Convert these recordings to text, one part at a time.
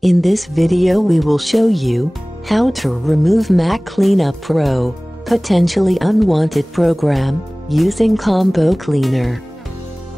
In this video we will show you how to remove Mac Cleanup Pro, potentially unwanted program, using Combo Cleaner.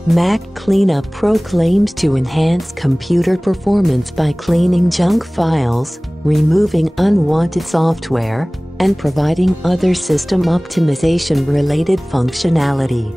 Mac Cleanup Pro claims to enhance computer performance by cleaning junk files, removing unwanted software, and providing other system optimization related functionality.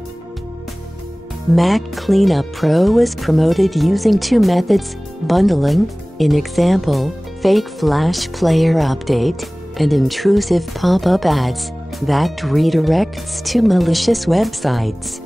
Mac Cleanup Pro is promoted using two methods, bundling, in example, fake flash player update, and intrusive pop-up ads that redirects to malicious websites.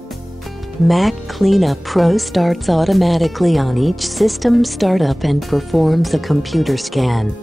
Mac Cleanup Pro starts automatically on each system startup and performs a computer scan.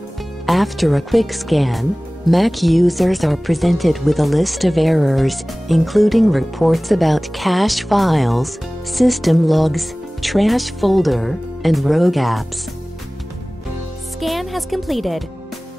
After a quick scan, Mac users are presented with a list of errors, including reports about cache files, system logs, trash folder, and rogue apps. Scan has completed.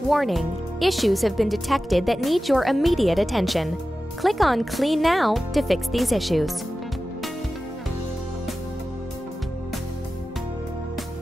Warning, issues have been detected that need your immediate attention. Click on Clean Now to fix these issues.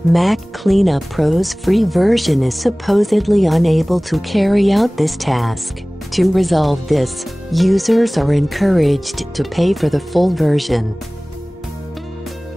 Mac Cleanup Pro's free version is supposedly unable to carry out this task. To resolve this, users are encouraged to pay for the full version.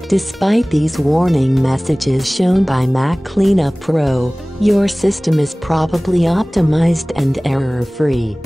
Despite these warning messages shown by Mac Cleanup Pro, your system is probably optimized and error-free.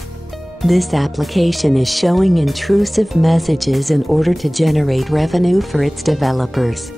This application is showing intrusive messages in order to generate revenue for its developers.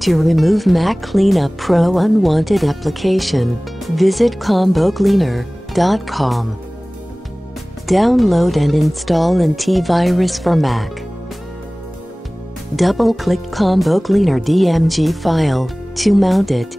To remove Mac Cleanup Pro unwanted application, visit combocleaner.com. Download and install antivirus for Mac. Double-click Combo Cleaner DMG file to mount it.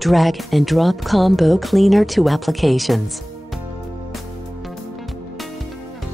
Drag and drop Combo Cleaner to applications.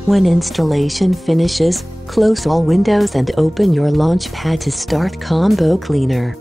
When installation finishes, close all windows and open your Launchpad to start Combo Cleaner.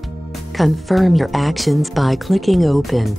Confirm your actions by clicking Open.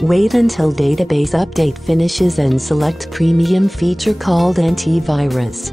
Wait until database update finishes and select premium feature called antivirus.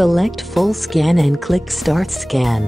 Select full scan and click start scan.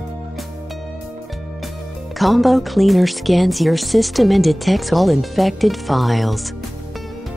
Combo Cleaner scans your system and detects all infected files.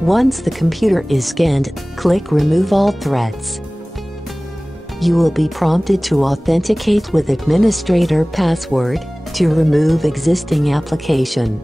Once the computer is scanned, click Remove All Threats. You will be prompted to authenticate with administrator password to remove existing application.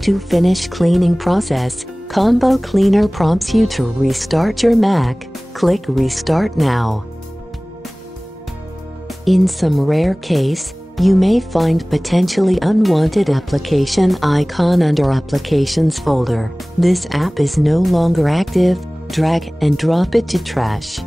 To finish cleaning process, Combo Cleaner prompts you to restart your Mac, click Restart Now. In some rare case, you may find potentially unwanted application icon under Applications folder. This app is no longer active, drag and drop it to trash.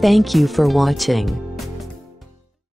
Thank you for watching.